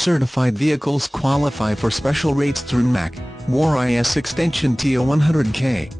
certified vehicles qualify for special rates through MAC, War IS extension TO 100K.